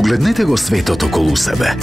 Погледнете го светот околу себе.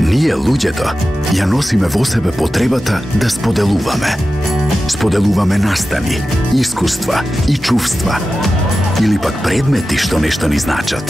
Ние, луѓето, ја носиме во себе потребата да споделуваме. Споделуваме настани, искуства и чувства. Или пак предмети што нешто ни значат.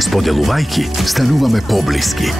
Споделувајки, стануваме поблиски.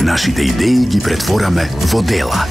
Нашите идеи ги претвораме во дела.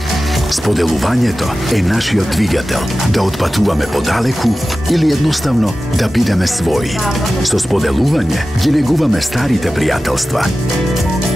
Споделувањето е нашиот двигател да отпатуваме подалеку или едноставно да бидеме своји. Со споделување ги негуваме старите пријателства,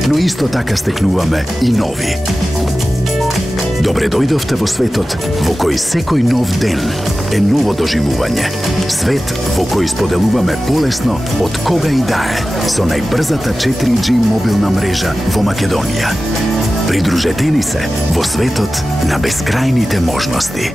но исто така стекнуваме и нови. Добре дојдовте во светот во кој секој нов ден е ново доживување. Свет во кој споделуваме полесно од кога и да е со најбрзата 4G мобилна мрежа во Македонија. Придружете ни се во светот на бескрајните можности.